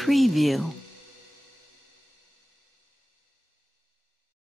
preview.